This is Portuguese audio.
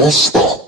Ela está